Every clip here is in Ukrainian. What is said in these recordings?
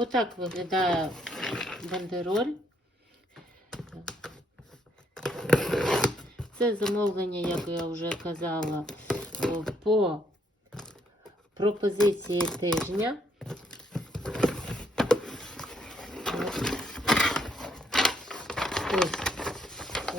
Отак виглядає бандероль. Це замовлення, як я вже казала, по пропозиції тижня. Ось.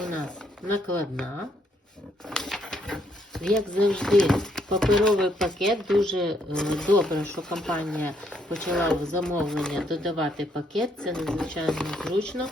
У нас накладна. Як завжди, паперовий пакет. Дуже е, добре, що компанія почала в замовлення додавати пакет. Це надзвичайно зручно.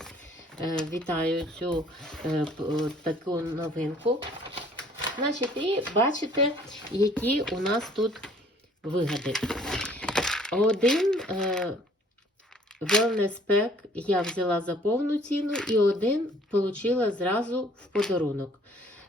Е, Вітаю цю е, таку новинку. Значить, і бачите, які у нас тут вигади. Один wellness pack я взяла за повну ціну, і один отримала зразу в подарунок.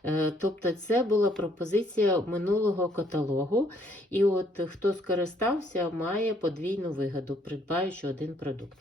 Е, Тобто це була пропозиція минулого каталогу. І от хто скористався, має подвійну вигоду, придбаючи один продукт.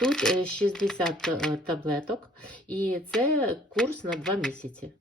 Тут е, 60 е, таблеток, і це курс на 2 місяці.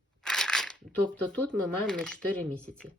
Тобто тут ми маємо на 4 місяці.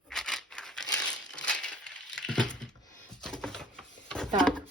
Так,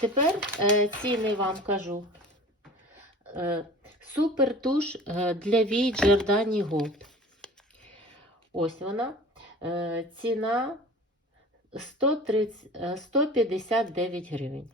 тепер е, ціни вам кажу. Супер туш е, для вій Giordani Gold. Ось вона. Е, Ціна 130, е, 159 гривень.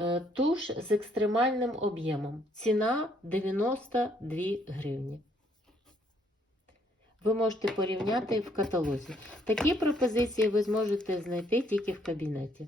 Е, Туш з екстремальним об'ємом. Ціна 92 гривні. Ви можете порівняти в каталозі. Такі пропозиції ви зможете знайти тільки в кабінеті.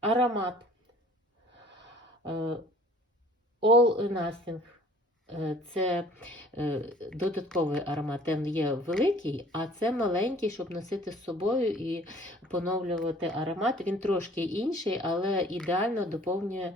Аромат е, All Nothing. Е, Це е, додатковий аромат. Він є великий, а це маленький, щоб носити з собою і поновлювати аромат. Він трошки інший, але ідеально доповнює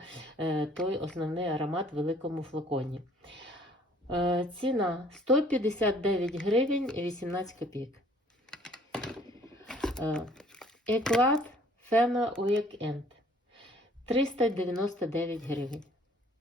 той основний аромат в великому флаконі. Ціна 159 гривень 18 копійок. Еклад Фема Уікенд 399 гривень.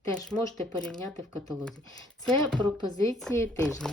Теж можете порівняти в каталозі. Це пропозиції тижня.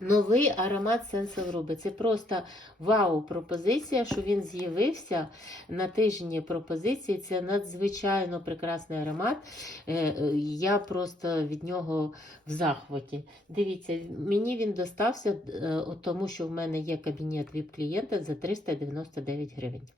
Новий аромат Sense Ruby. Це просто вау-пропозиція, що він з'явився на тижні пропозиції. Це надзвичайно прекрасний аромат. Е, е, Я просто від нього в захваті. Дивіться, мені він достався, е, тому що в мене є кабінет віп-клієнта за 399 гривень.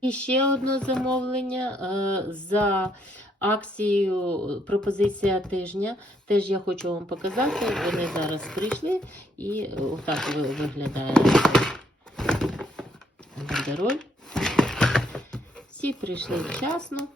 І ще одне замовлення е, за акцією пропозиція тижня. Теж я хочу вам показати. Вони зараз прийшли і отак виглядає бандероль. Всі прийшли вчасно.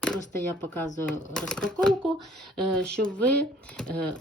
Просто я показую розпаковку, е, щоб ви е,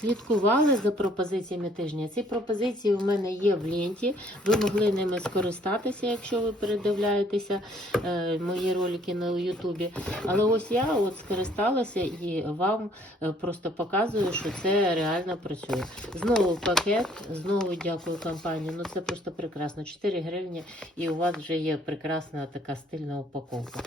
слідкували за пропозиціями тижня. Ці пропозиції в мене є в ленті. Ви могли ними скористатися, якщо ви передивляєтеся е, мої ролики на Ютубі. Але ось я от скористалася і вам е, просто показую, що це реально працює. Знову пакет, знову дякую компанії. Ну це просто прекрасно. 4 гривні, і у вас вже є прекрасна така стильна упаковка.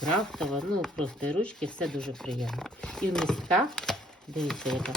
Крафтова, ну просто і ручки, все дуже приємно. І містка, дивіться, яка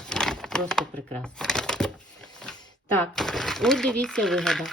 просто прекрасна. Так, от дивіться вигода.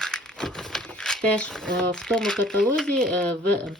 Теж е, в тому каталозі е, в-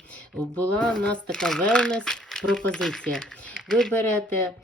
була у нас така wellness пропозиція. Ви берете е,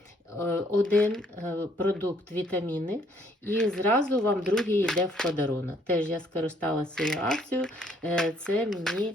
один е, продукт вітаміни, і зразу вам другий йде в подарунок. Теж я скористалася цією акцією. Е, Це мені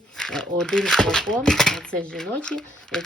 один флакон, це жіночі,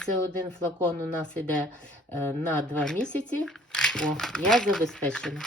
це один флакон у нас йде на 2 місяці. О, я забезпечена.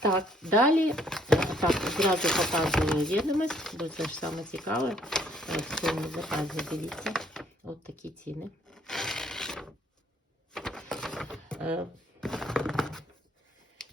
Так, далі так, одразу показую єдимость, бо це ж саме цікаве. Е, В цьому заказі дивіться. От такі ціни. Е,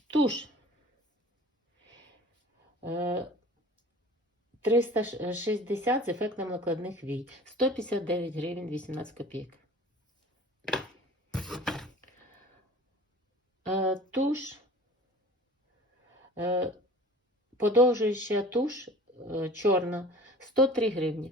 Туш. 360 з ефектом накладних вій. 159 гривень 18 копійок. Е, Туш. Е, Подовжуюча туш е, чорна 103 гривні.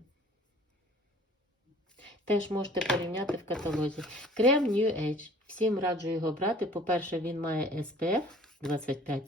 теж можете порівняти в каталозі. Крем New Age. Всім раджу його брати. По-перше, він має SPF 25.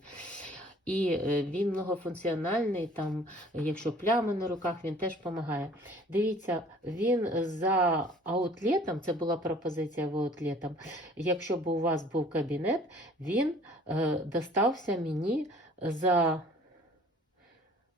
І е, він многофункціональний, там, якщо плями на руках, він теж допомагає. Дивіться, він за аутлетом, це була пропозиція в аутлетом, якщо б у вас був кабінет, він е, достався мені за,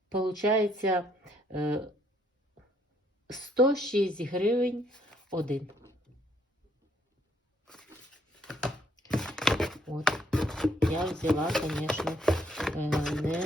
получається, е, 106 гривень один. От. Я взяла, звісно, е, не,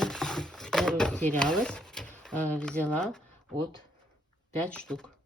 не розтірялась, е, взяла от 5 штук.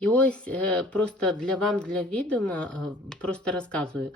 І ось е, просто для вам, для відома, е, просто розказую.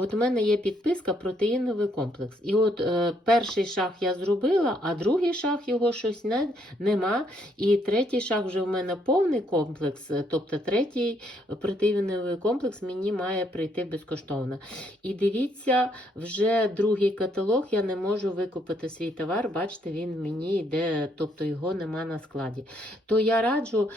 От у мене є підписка протеїновий комплекс. І от е, перший шаг я зробила, а другий шаг його щось не, нема. І третій шаг вже в мене повний комплекс, е, тобто третій протеїновий комплекс мені має прийти безкоштовно. І дивіться, вже другий каталог я не можу викупити свій товар. Бачите, він мені йде, тобто його нема на складі. То я раджу,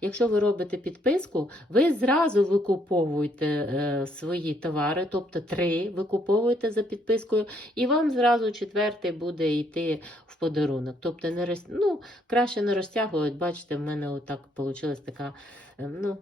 якщо ви робите підписку, ви зразу викуповуєте е, свої товари, тобто три викуповуєте за підпискою, і вам зразу четвертий буде йти в подарунок. Тобто не роз... ну, краще не розтягувати. Бачите, в мене отак вийшла така, е, ну,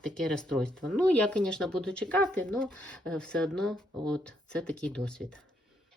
таке розстройство. Ну, я, звісно, буду чекати, але все одно от, це такий досвід.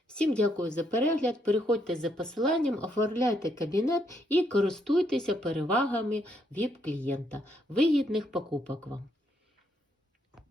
Всім дякую за перегляд. Переходьте за посиланням, оформляйте кабінет і користуйтеся перевагами ВІП-клієнта. Вигідних покупок вам!